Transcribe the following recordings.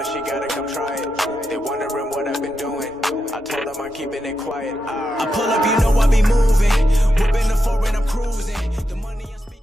her she gotta come try it. They wondering what I've been doing. I told them I'm keeping it quiet. Ah. I pull up, you know I be moving. Whipping the foreign, I'm cruising. The money I'm speaking.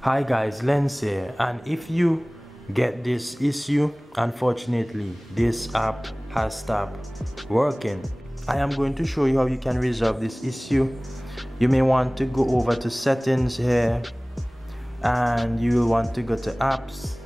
Hi guys, Lenz here and if you get this issue, unfortunately this app has stopped working. I am going to show you how you can resolve this issue. You may want to go over to settings here and you will want to go to apps.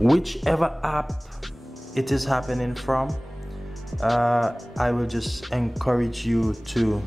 Whichever app it is happening from, uh, I will just encourage you to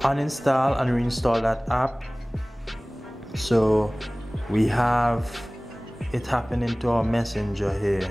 uninstall and reinstall that app. So we have it happening to our messenger here.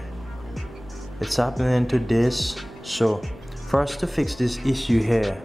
It's happening to this. So first to fix this issue here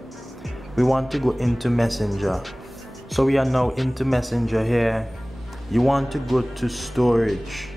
we want to go into messenger. So we are now into messenger here you want to go to storage.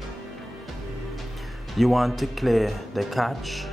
You want to clear the cache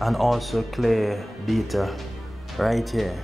and also clear data right here.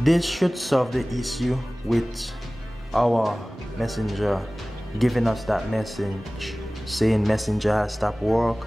This should solve the issue with our messenger giving us that message saying messenger has stopped work.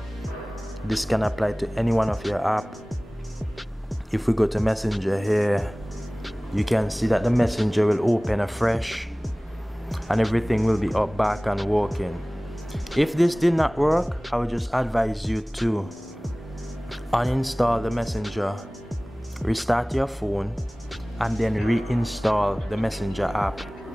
This can apply to any one of your app. If we go to messenger here you can see that the messenger will open afresh and everything will be up back and working. If this did not work i would just advise you to uninstall the messenger restart your phone and then reinstall the messenger app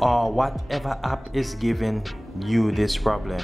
or whatever app is giving you this problem.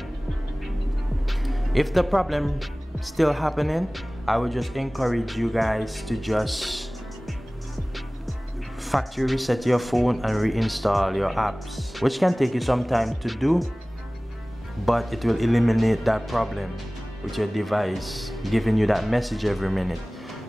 If the problem still happening i would just encourage you guys to just factory reset your phone and reinstall your apps which can take you some time to do but it will eliminate that problem with your device giving you that message every minute.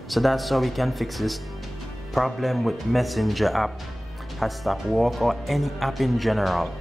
So that's how we can fix this problem with messenger app. Has stopped work or any app in general.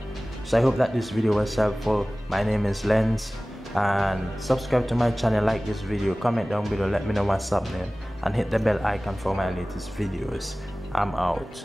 So i hope that this video was helpful. My name is Lenz and subscribe to my channel like this video comment down below let me know what's happening and hit the bell icon for my latest videos i'm out